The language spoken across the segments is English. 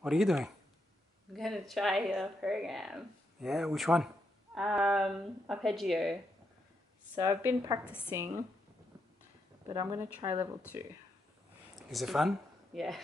What are you doing? I'm gonna try a program. Yeah, which one? Um, arpeggio. So I've been practicing, but I'm gonna try level two. Is it fun? Yeah.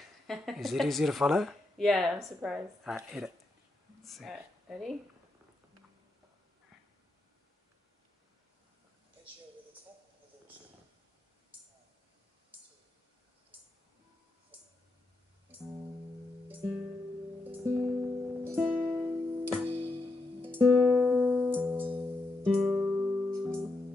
Is it easy to follow? yeah, I'm surprised. Alright, hit it. Let's see. Alright, ready?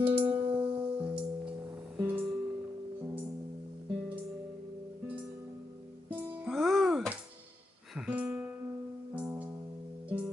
Woo!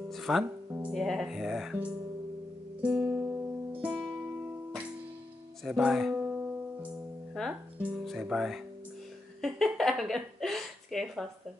Is it fun? Yeah. Yeah. Say bye. Huh? Say bye. I'm gonna it's going faster.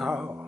Oh.